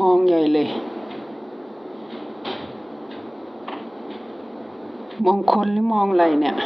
มองใหญ่เลย มองคนหรือมองอะไรเนี่ย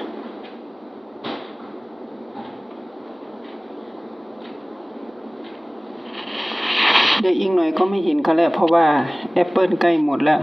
เดี๋ยวอีกหน่อยก็ไม่เห็นเขาแล้วเพราะว่าแอปเปิลใกล้หมดแล้ว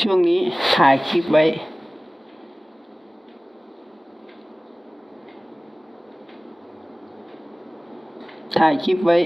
ช่วงนี้ถ่ายคลิปไว้ถ่ายคลิปไว้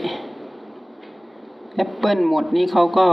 แอปเปิลหมดนี้เขาก็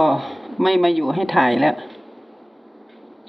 ไม่มาอยู่ให้ถ่ายแล้ว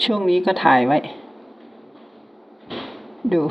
ช่วงนี้ก็ถ่ายไว้ ดู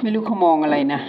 ไม่รู้เขามองอะไรนะ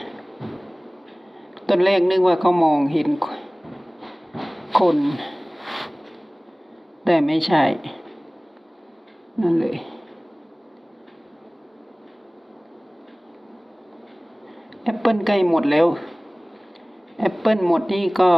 ตอนแรกนึกว่าเขามองเห็นคน แต่ไม่ใช่ นั่นเลย แอ ปเปิลใกล้หมดแล้วแอปเปิลหมดนี่ก็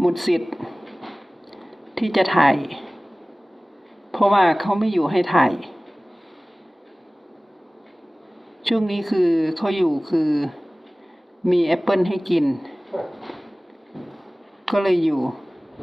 หมดสิทธิ์ที่จะถ่าย เพราะว่าเขาไม่อยู่ให้ถ่าย ช่วงนี้คือเขาอยู่คือมีแอปเปิลให้กิน ก็เลยอยู่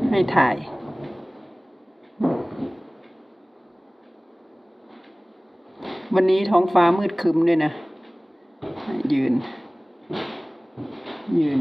ให้ถ่ายวันนี้ท้องฟ้ามืดครึ้มด้วยนะ ยืน ยืน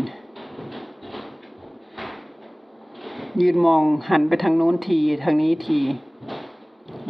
ยืนมองหันไปทางโน้นทีทางนี้ที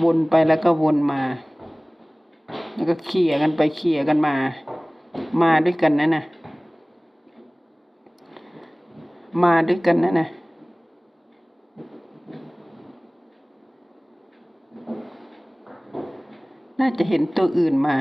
วนไปแล้วก็วนมา แล้วก็เขี่ยกันไปเขี่ยกันมา มาด้วยกันนะนะมาด้วยกันนะนะน่าจะเห็นตัวอื่นมา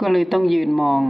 ก็เลยต้องยืนมอง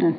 นั่น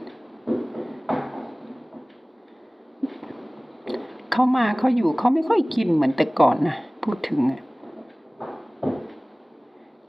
เขามาเขาอยู่เขาไม่ค่อยกินเหมือนแต่ก่อนนะพูดถึงอะ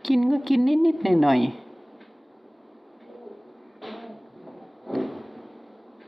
กินก็กินนิดๆหน่อยๆ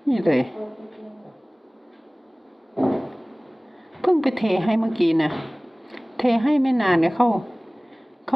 นี่เลยเพิ่งไปเทให้เมื่อกี้นะเทให้ไม่นานเนี่ยเขา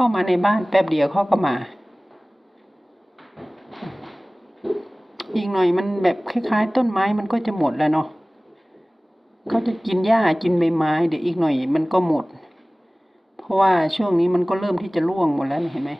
เข้ามาในบ้านแป๊บเดียวเขาก็มา อีกหน่อยมันแบบคล้ายๆ ต้นไม้มันก็จะหมดแล้วเนาะเขาจะกินหญ้ากินใบไม้ เดี๋ยวอีกหน่อยมันก็หมด เพราะว่าช่วงนี้มันก็เริ่มที่จะร่วงหมดแล้วเห็นไหม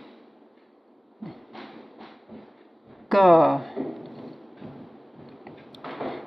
ก็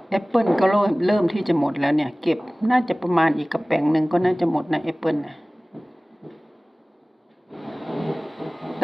แอปเปิลก็เริ่มเริ่มที่จะหมดแล้วเนี่ย เก็บน่าจะประมาณอีกกระแปงหนึ่งก็น่าจะหมดนะแอปเปิลนะ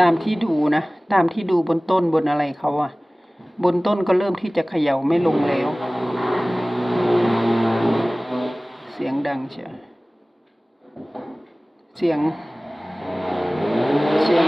ตามที่ดูนะ ตามที่ดูบนต้นบนอะไรเขาอะบนต้นก็เริ่มที่จะเขย่าไม่ลงแล้ว เสียงดังเชียวเสียง เสียง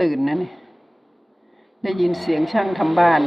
ตื่นนะเนี่ย ได้ ยินเสียงช่างทำบ้าน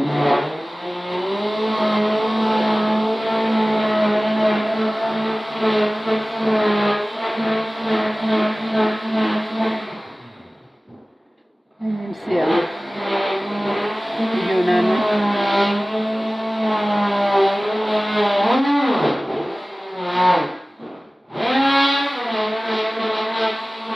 ได้ยินเสียง อยู่นั้น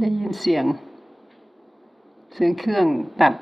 ได้ยินเสียง เสียงเครื่องตัด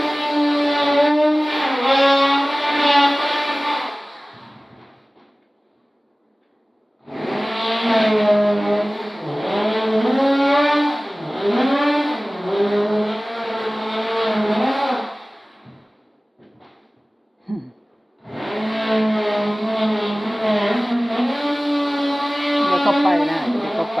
เข้าไปนะคลิกเข้าไป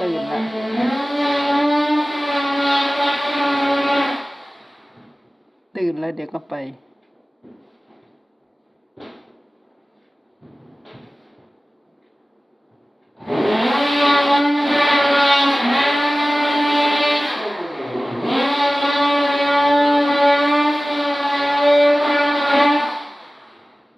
ตื่นนะตื่นแล้วเดี๋ยวก็ไป